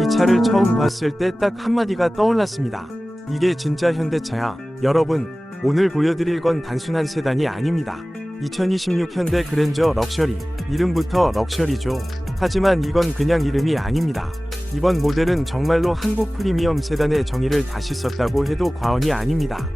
이 차를 처음 봤을 때 딱 한마디가 떠올랐습니다. 이게 진짜 현대차야. 여러분, 오늘 보여드릴 건 단순한 세단이 아닙니다. 2026 현대 그랜저 럭셔리. 이름부터 럭셔리죠. 하지만 이건 그냥 이름이 아닙니다. 이번 모델은 정말로 한국 프리미엄 세단의 정의를 다시 썼다고 해도 과언이 아닙니다.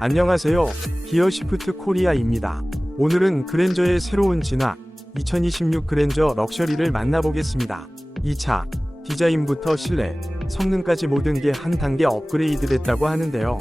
안녕하세요. 기어 시프트 코리아입니다. 오늘은 그랜저의 새로운 진화, 2026 그랜저 럭셔리를 만나보겠습니다. 이 차, 디자인부터 실내, 성능까지 모든 게 한 단계 업그레이드 됐다고 하는데요.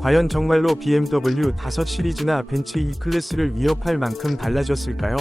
과연 정말로 BMW 5 시리즈나 벤츠 E 클래스를 위협할 만큼 달라졌을까요?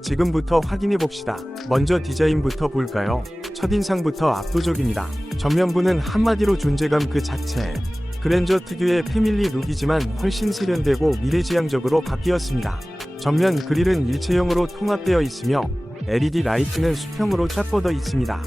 지금부터 확인해 봅시다. 먼저 디자인부터 볼까요? 첫인상부터 압도적입니다. 전면부는 한마디로 존재감 그 자체. 그랜저 특유의 패밀리 룩이지만 훨씬 세련되고 미래지향적으로 바뀌었습니다. 전면 그릴은 일체형으로 통합되어 있으며 LED 라이트는 수평으로 쫙 뻗어 있습니다.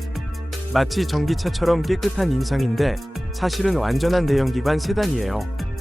마치 전기차처럼 깨끗한 인상인데 사실은 완전한 내연기관 세단이에요.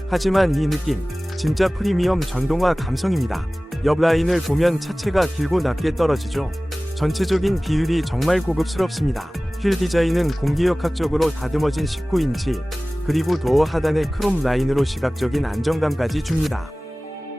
하지만 이 느낌 진짜 프리미엄 전동화 감성입니다. 옆 라인을 보면 차체가 길고 낮게 떨어지죠. 전체적인 비율이 정말 고급스럽습니다. 휠 디자인은 공기역학적으로 다듬어진 19인치 그리고 도어 하단의 크롬 라인으로 시각적인 안정감까지 줍니다.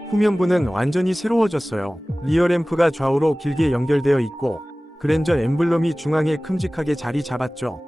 후면부는 완전히 새로워졌어요. 리어 램프가 좌우로 길게 연결되어 있고 그랜저 엠블럼이 중앙에 큼직하게 자리 잡았죠.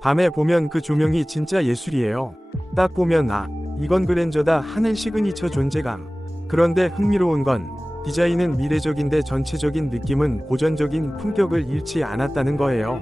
밤에 보면 그 조명이 진짜 예술이에요. 딱 보면 아, 이건 그랜저다 하는 시그니처 존재감. 그런데 흥미로운 건 디자인은 미래적인데 전체적인 느낌은 고전적인 품격을 잃지 않았다는 거예요.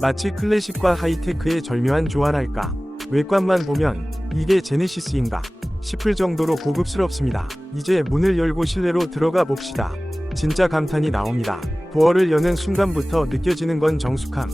마치 클래식과 하이테크의 절묘한 조화랄까. 외관만 보면 이게 제네시스인가 싶을 정도로 고급스럽습니다. 이제 문을 열고 실내로 들어가 봅시다. 진짜 감탄이 나옵니다. 도어를 여는 순간부터 느껴지는 건 정숙함.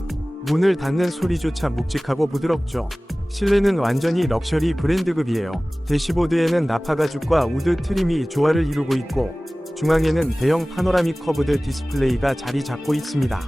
문을 닫는 소리조차 묵직하고 부드럽죠. 실내는 완전히 럭셔리 브랜드급이에요. 대시보드에는 나파 가죽과 우드 트림이 조화를 이루고 있고 중앙에는 대형 파노라믹 커브드 디스플레이가 자리 잡고 있습니다.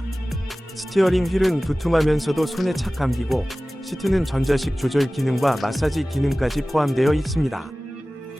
스티어링 휠은 두툼하면서도 손에 착 감기고 시트는 전자식 조절 기능과 마사지 기능까지 포함되어 있습니다.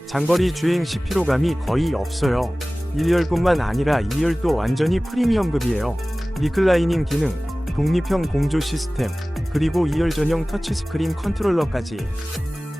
장거리 주행 시 피로감이 거의 없어요. 1열뿐만 아니라 2열도 완전히 프리미엄급이에요. 리클라이닝 기능, 독립형 공조 시스템, 그리고 2열 전용 터치스크린 컨트롤러까지.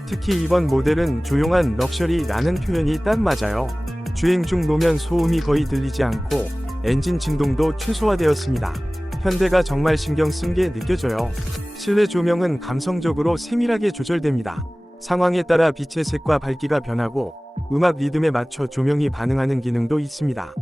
특히 이번 모델은 조용한 럭셔리라는 표현이 딱 맞아요. 주행 중 노면 소음이 거의 들리지 않고 엔진 진동도 최소화되었습니다. 현대가 정말 신경 쓴 게 느껴져요. 실내 조명은 감성적으로 세밀하게 조절됩니다. 상황에 따라 빛의 색과 밝기가 변하고 음악 리듬에 맞춰 조명이 반응하는 기능도 있습니다.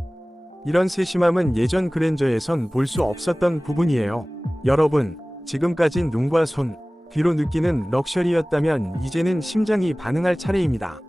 이런 세심함은 예전 그랜저에선 볼 수 없었던 부분이에요. 여러분, 지금까진 눈과 손, 귀로 느끼는 럭셔리였다면 이제는 심장이 반응할 차례입니다.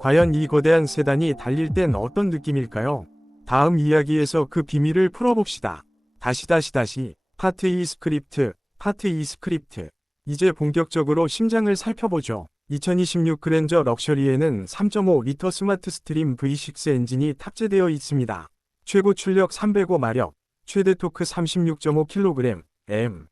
과연 이 거대한 세단이 달릴 땐 어떤 느낌일까요? 다음 이야기에서 그 비밀을 풀어봅시다. 다시 다시 다시 파트 2 스크립트 파트 2 스크립트 이제 본격적으로 심장을 살펴보죠. 2026 그랜저 럭셔리에는 3.5리터 스마트 스트림 V6 엔진이 탑재되어 있습니다. 최고 출력 305마력, 최대 토크 36.5kg, M.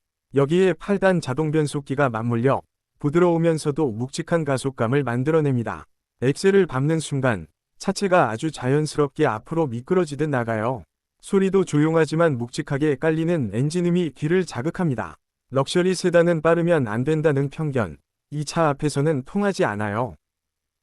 여기에 8단 자동 변속기가 맞물려 부드러우면서도 묵직한 가속감을 만들어냅니다. 엑셀을 밟는 순간 차체가 아주 자연스럽게 앞으로 미끄러지듯 나가요. 소리도 조용하지만 묵직하게 깔리는 엔진음이 귀를 자극합니다. 럭셔리 세단은 빠르면 안 된다는 편견. 이 차 앞에서는 통하지 않아요.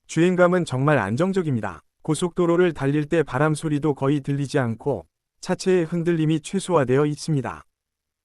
주행감은 정말 안정적입니다. 고속도로를 달릴 때 바람 소리도 거의 들리지 않고 차체의 흔들림이 최소화되어 있습니다.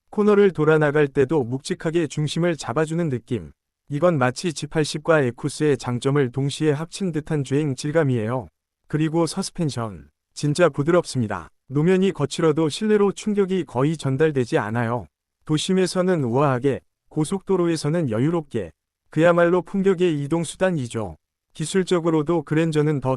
코너를 돌아 나갈 때도 묵직하게 중심을 잡아주는 느낌. 이건 마치 G80과 에쿠스의 장점을 동시에 합친 듯한 주행 질감이에요. 그리고 서스펜션. 진짜 부드럽습니다. 노면이 거칠어도 실내로 충격이 거의 전달되지 않아요. 도심에서는 우아하게, 고속도로에서는 여유롭게, 그야말로 품격의 이동수단이죠. 기술적으로도 그랜저는 더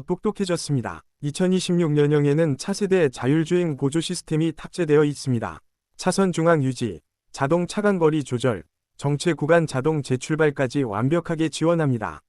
똑똑해졌습니다. 2026년형에는 차세대 자율주행 보조 시스템이 탑재되어 있습니다. 차선 중앙 유지, 자동 차간거리 조절, 정체 구간 자동 재출발까지 완벽하게 지원합니다.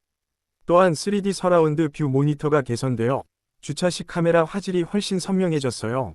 또한 3D 서라운드 뷰 모니터가 개선되어 주차식 카메라 화질이 훨씬 선명해졌어요.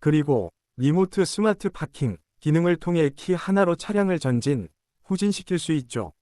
그리고 리모트 스마트 파킹 기능을 통해 키 하나로 차량을 전진, 후진시킬 수 있죠.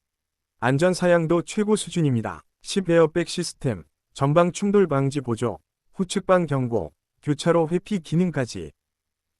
안전 사양도 최고 수준입니다. 10 에어백 시스템, 전방 충돌 방지 보조, 후측방 경고, 교차로 회피 기능까지.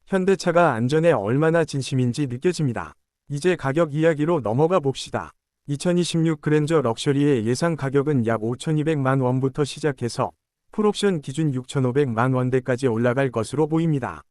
현대차가 안전에 얼마나 진심인지 느껴집니다. 이제 가격 이야기로 넘어가 봅시다. 2026 그랜저 럭셔리의 예상 가격은 약 5,200만 원부터 시작해서 풀옵션 기준 6,500만 원대까지 올라갈 것으로 보입니다.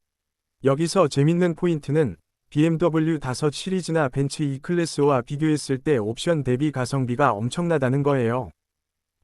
여기서 재밌는 포인트는 BMW 5 시리즈나 벤츠 E클래스와 비교했을 때 옵션 대비 가성비가 엄청나다는 거예요.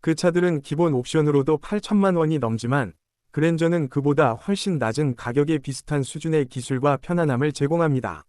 그 차들은 기본 옵션으로도 8천만 원이 넘지만 그랜저는 그보다 훨씬 낮은 가격에 비슷한 수준의 기술과 편안함을 제공합니다.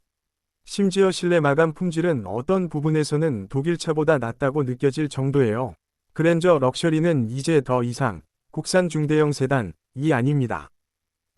심지어 실내 마감 품질은 어떤 부분에서는 독일차보다 낫다고 느껴질 정도예요. 그랜저 럭셔리는 이제 더 이상 국산 중대형 세단이 아닙니다.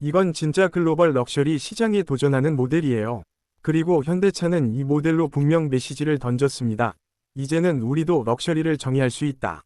이건 진짜 글로벌 럭셔리 시장에 도전하는 모델이에요. 그리고 현대차는 이 모델로 분명 메시지를 던졌습니다. 이제는 우리도 럭셔리를 정의할 수 있다.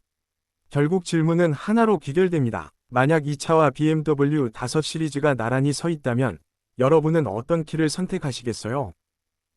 결국 질문은 하나로 귀결됩니다. 만약 이 차와 BMW 5 시리즈가 나란히 서 있다면 여러분은 어떤 키를 선택하시겠어요?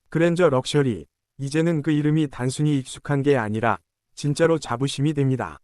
그랜저 럭셔리. 이제는 그 이름이 단순히 익숙한 게 아니라 진짜로 자부심이 됩니다.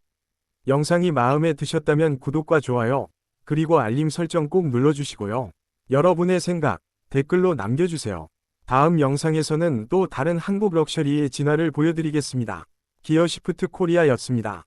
영상이 마음에 드셨다면 구독과 좋아요, 그리고 알림 설정 꼭 눌러주시고요. 여러분의 생각, 댓글로 남겨주세요. 다음 영상에서는 또 다른 한국 럭셔리의 진화를 보여드리겠습니다. 기어 시프트 코리아였습니다.